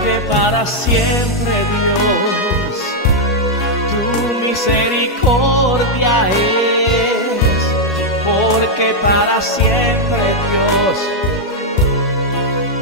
porque para siempre Dios, tu misericordia es, porque para siempre Dios,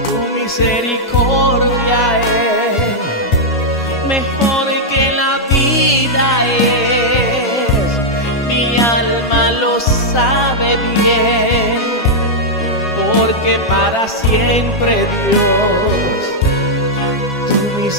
tu misericordia es, mejor que la vida es, mi alma lo sabe bien, porque para siempre Dios,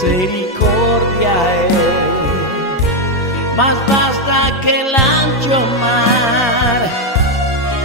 misericordia es. Más basta que el ancho mar,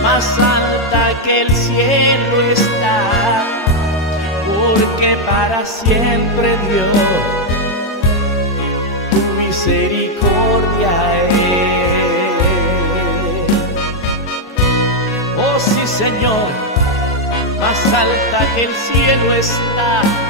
más alta que el cielo está, porque para siempre Dios, tu misericordia es. Oh sí Señor, más alta que el cielo está,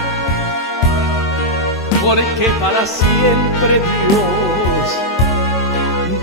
porque para siempre Dios,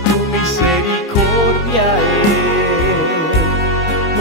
tu misericordia es,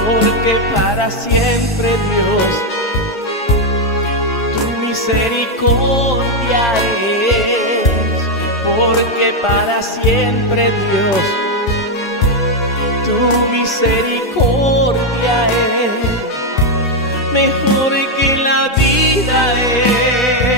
porque para siempre Dios, tu misericordia es, porque para siempre Dios, tu misericordia es. Mejor que la vida es.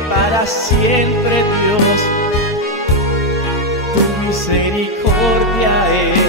Para siempre Dios, tu misericordia es.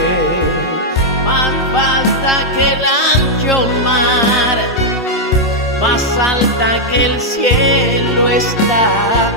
Más basta que el ancho mar, más alta que el cielo está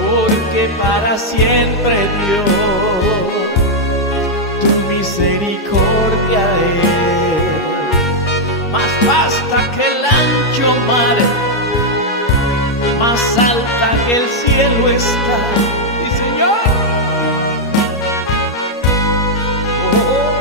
porque para siempre Dios, el cielo está. Y Señor, oh,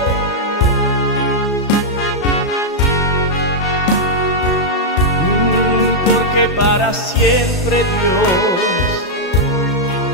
porque para siempre Dios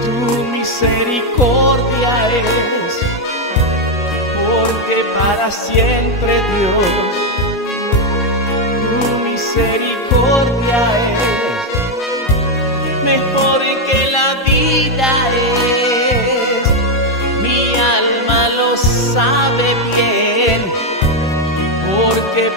tu misericordia es, porque para siempre Dios, tu misericordia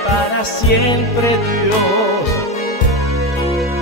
para siempre Dios,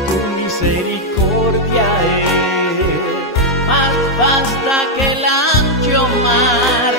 tu misericordia es más basta que el ancho mar,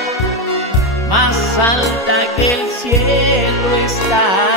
más alta que el cielo está,